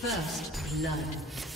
First blood.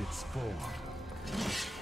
Its form.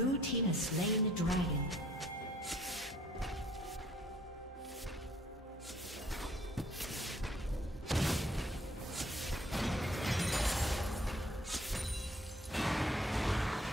Blue team has slain the dragon.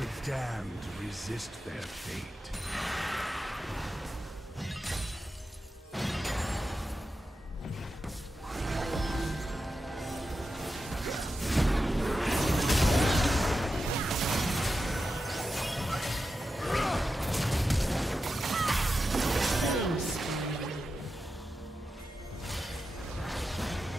The damned resist their fate.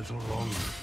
Little longer,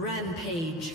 Rampage.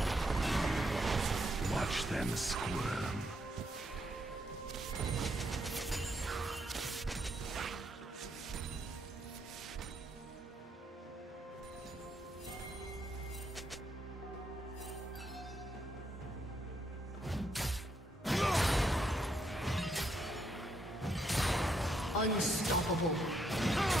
Unstoppable.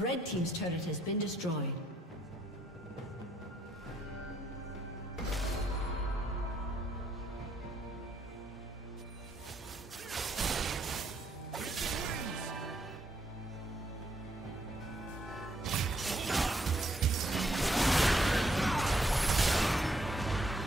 Red Team's turret has been destroyed.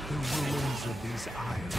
The ruins of these isles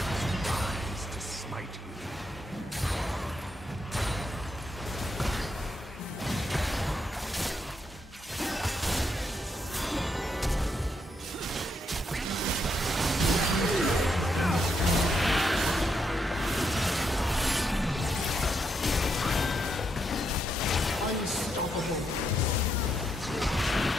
rise to smite you.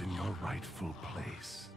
In your rightful place.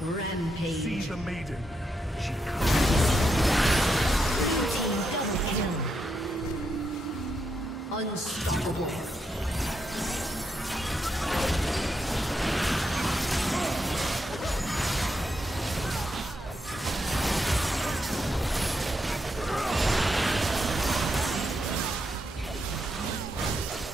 Rampage. See the maiden. She comes. Unstoppable.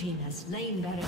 Team has slain Baron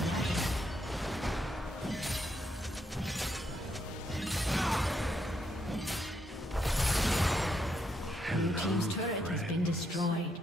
Blue team's turret has been destroyed.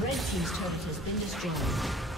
Red team's turret has been destroyed.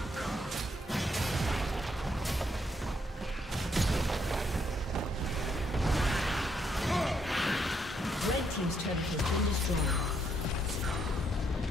Destroyed.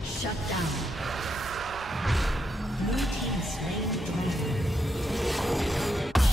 Shut down. Blue team slain the dragon.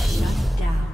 Shut down.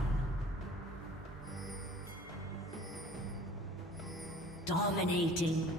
Dominating.